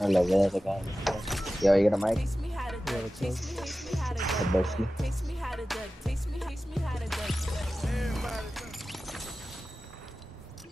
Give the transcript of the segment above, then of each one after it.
A la verga. ¿Y va a ir a Mike? Yeah, what's up? A Bessie.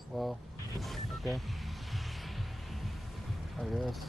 Well, okay. I guess.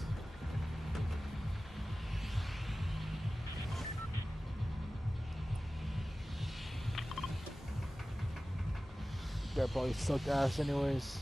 Guy probably sucked ass anyways.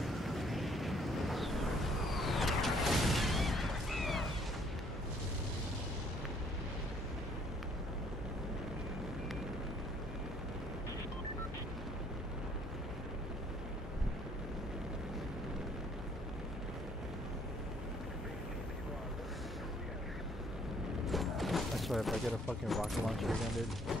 If I get a fucking rocket launcher again, dude.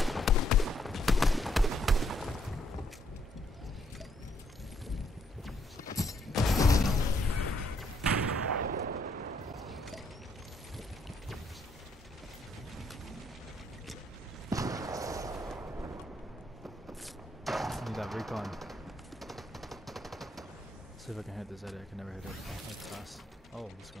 See if I can hit this edit. I can never hit it. That's fast. Oh, let's go.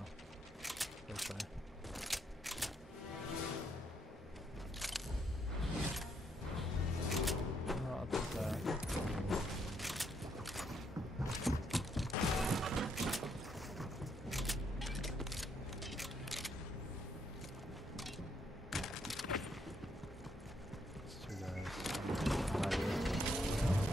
Let's try.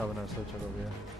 अच्छा बना हो गया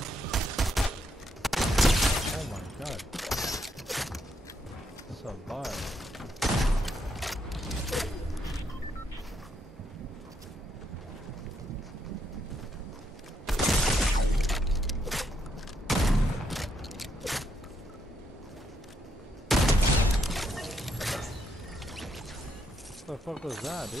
fuck was that, dude?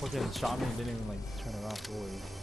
Fucking shot me and didn't even like turn around fully.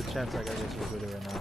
Chance I gotta get rebooted right now.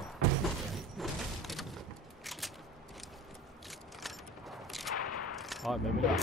Oh, maybe not.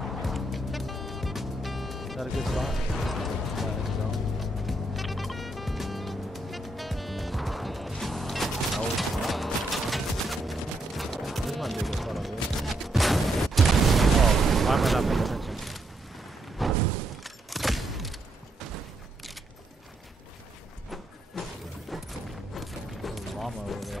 There's over there.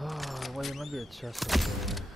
Oh, well, there might be a chest over there.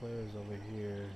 Players over here.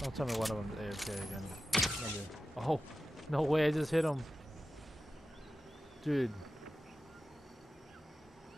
Don't tell me one of them is AFK again. Oh, no way! I just hit him, dude.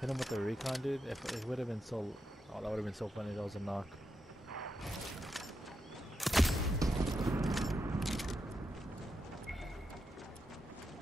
Hit him with the recon, dude. If it would have been so, oh, that would have been so funny. That was a knock.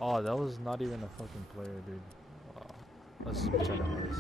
Oh, that was not even a fucking player, dude. Wow. Let's check on this.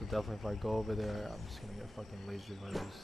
So definitely if I go over there, I'm just gonna get fucking laser virus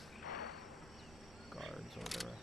guards or whatever.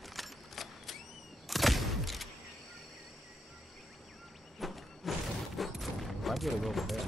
Might be able to go over there.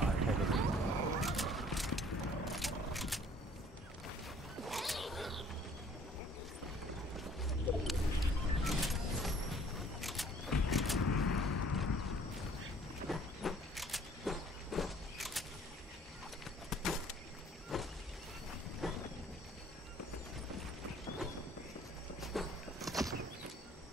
Ah, I can't get through.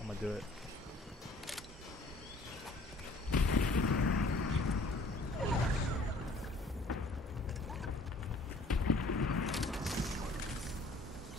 I'm gonna do it.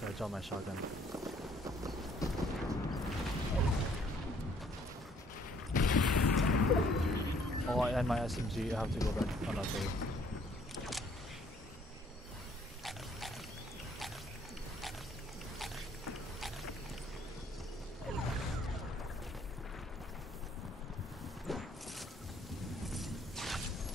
Charge on my shotgun. Oh, and my SMG. I have to go back. Oh, no, sorry.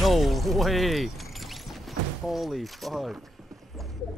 No way! Holy fuck. Would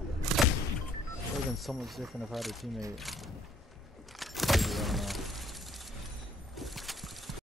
have been so much different if I had a teammate.